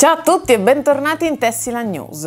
Ciao a tutti e bentornati in Tessila News.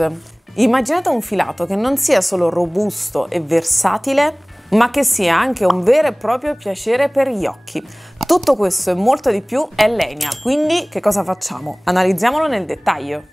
Immaginate un filato che non sia solo robusto e versatile, ma che sia anche un vero e proprio piacere per gli occhi. Tutto questo e molto di più è legna, quindi che cosa facciamo? Analizziamolo nel dettaglio.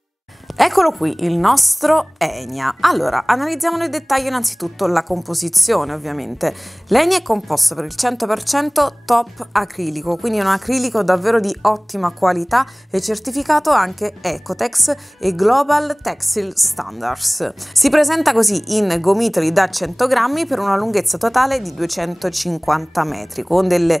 Eccolo qui, il nostro Enia. Allora, analizziamo nel dettaglio innanzitutto la composizione, ovviamente. L'Enia è composta per il 100% top acrilico, quindi un acrilico davvero di ottima qualità e certificato anche Ecotex e Global Textile Standards. Si presenta così in gomitoli da 100 grammi per una lunghezza totale di 250 metri, con delle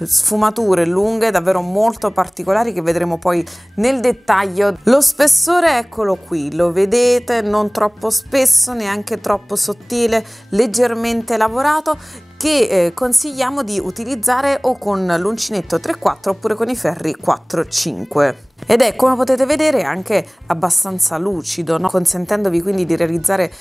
sfumature lunghe davvero molto particolari che vedremo poi nel dettaglio. Lo spessore, eccolo eccolo qui, lo vedete, non troppo spesso, neanche troppo sottile, leggermente lavorato che eh, consigliamo di utilizzare o con l'uncinetto 3-4 oppure con i ferri 4-5 ed è come potete vedere anche abbastanza lucido no? consentendovi quindi di realizzare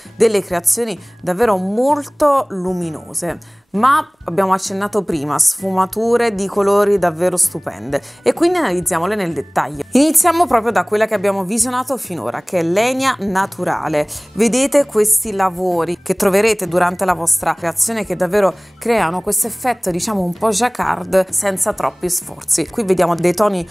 delle creazioni davvero molto luminose ma abbiamo accennato prima, sfumature di colori davvero stupende e quindi analizziamole nel dettaglio. Iniziamo proprio da quella che abbiamo visionato finora, che è legna naturale. Vedete questi lavori che troverete durante la vostra creazione che davvero creano questo effetto diciamo un po' jacquard senza troppi sforzi. Qui vediamo dei toni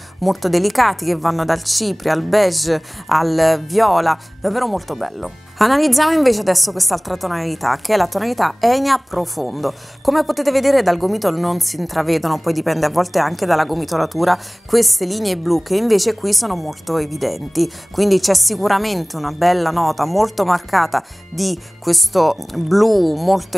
molto delicati che vanno dal cipria al beige al viola, davvero molto bello. Analizziamo invece adesso quest'altra tonalità che è la tonalità Enia profondo. Come potete vedere dal gomitolo non si intravedono, poi dipende a volte anche dalla gomitolatura, queste linee blu che invece qui sono molto evidenti, quindi c'è sicuramente una bella nota molto marcata di questo blu molto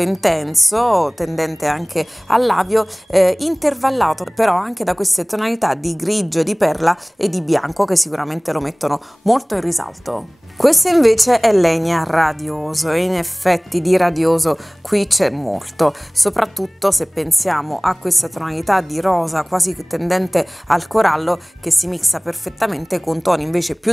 intenso, tendente anche al labio, eh, intervallato però anche da queste tonalità di grigio, di perla e di bianco che sicuramente lo mettono molto in risalto. Questa invece è legna radioso e in effetti di radioso qui c'è molto, soprattutto se pensiamo a questa tonalità di rosa quasi tendente al corallo che si mixa perfettamente con toni invece più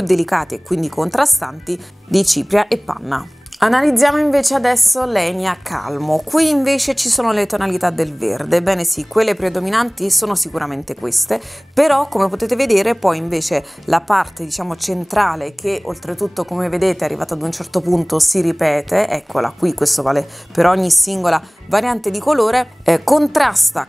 delicati e quindi contrastanti di cipria e panna. Analizziamo invece adesso Lenia Calmo. Qui invece ci sono le tonalità del verde. Bene sì, quelle predominanti sono sicuramente queste, però come potete vedere poi invece la parte diciamo centrale che oltretutto come vedete è arrivata ad un certo punto si ripete, eccola qui, questo vale per ogni singola variante di colore, eh, contrasta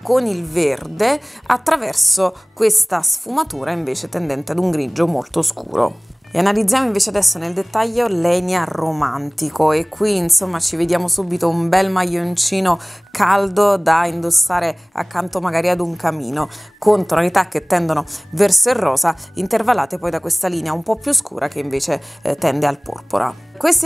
con il verde attraverso questa sfumatura invece tendente ad un grigio molto scuro. E analizziamo invece adesso nel dettaglio l'Enia romantico. E qui insomma ci vediamo subito un bel maglioncino caldo da indossare accanto magari ad un camino con tonalità che tendono verso il rosa intervallate poi da questa linea un po' più scura che invece eh, tende al porpora. Questa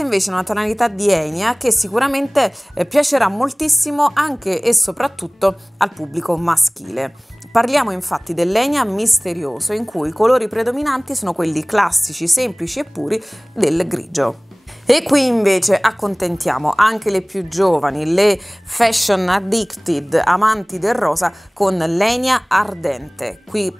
invece è una tonalità di Enia che sicuramente eh, piacerà moltissimo anche e soprattutto al pubblico maschile. Parliamo infatti dell'Enia misterioso in cui i colori predominanti sono quelli classici, semplici e puri del grigio. E qui invece accontentiamo anche le più giovani, le fashion addicted, amanti del rosa con Lenia Ardente. Qui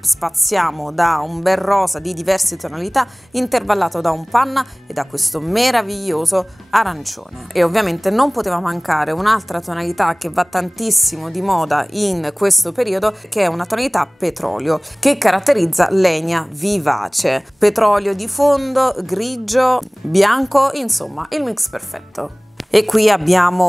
spaziamo da un bel rosa di diverse tonalità intervallato da un panna e da questo meraviglioso arancione. E ovviamente non poteva mancare un'altra tonalità che va tantissimo di moda in questo periodo che è una tonalità petrolio che caratterizza Lenia vivace. Petrolio di fondo, grigio, bianco, insomma insomma il mix perfetto. E qui abbiamo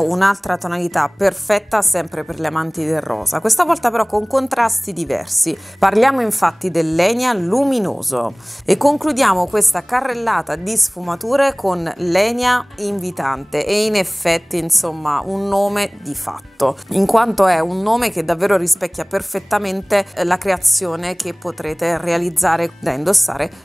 un'altra tonalità perfetta sempre per le amanti del rosa, questa volta però con contrasti diversi. Parliamo infatti del legna luminoso e concludiamo questa carrellata di sfumature con legna invitante e in effetti insomma un nome di fatto, in quanto è un nome che davvero rispecchia perfettamente la creazione che potrete realizzare da indossare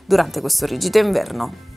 durante questo rigido inverno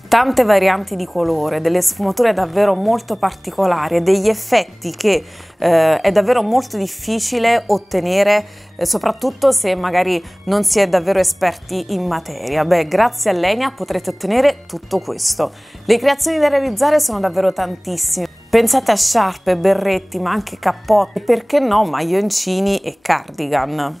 tante varianti di colore, delle sfumature davvero molto particolari e degli effetti che eh, è davvero molto difficile ottenere, eh, soprattutto se magari non si è davvero esperti in materia. Beh, grazie a Lenia potrete ottenere tutto questo. Le creazioni da realizzare sono davvero tantissime. Pensate a sciarpe, berretti, ma anche cappotti, perché no maglioncini e cardigan.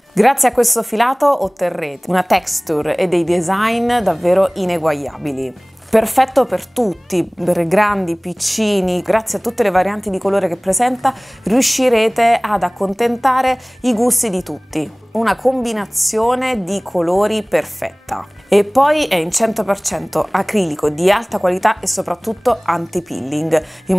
Grazie a questo filato otterrete una texture e dei design davvero ineguagliabili. Perfetto per tutti, per grandi, piccini, grazie a tutte le varianti di colore che presenta riuscirete ad accontentare i gusti di tutti. Una combinazione di colori perfetta. E poi è in 100% acrilico di alta qualità e soprattutto anti-peeling, in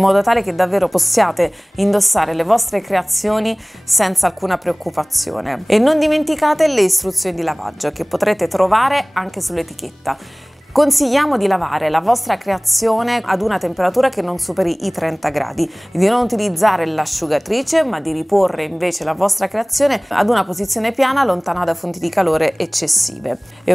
modo tale che davvero possiate indossare le vostre creazioni senza alcuna preoccupazione. E non dimenticate le istruzioni di lavaggio che potrete trovare anche sull'etichetta. Consigliamo di lavare la vostra creazione ad una temperatura che non superi i 30 gradi, di non utilizzare l'asciugatrice ma di riporre invece la vostra creazione ad una posizione piana lontana da fonti di calore eccessive e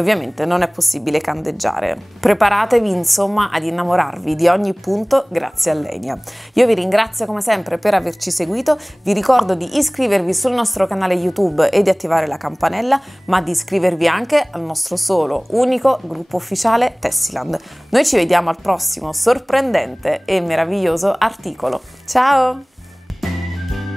ovviamente non è possibile candeggiare. Preparatevi insomma ad innamorarvi di ogni punto grazie a Lenia. Io vi ringrazio come sempre per averci seguito, vi ricordo di iscrivervi sul nostro canale YouTube e di attivare la campanella ma di iscrivervi anche al nostro solo, unico gruppo ufficiale Tessiland. Noi ci vediamo al prossimo sorprendente e meraviglioso articolo. Ciao!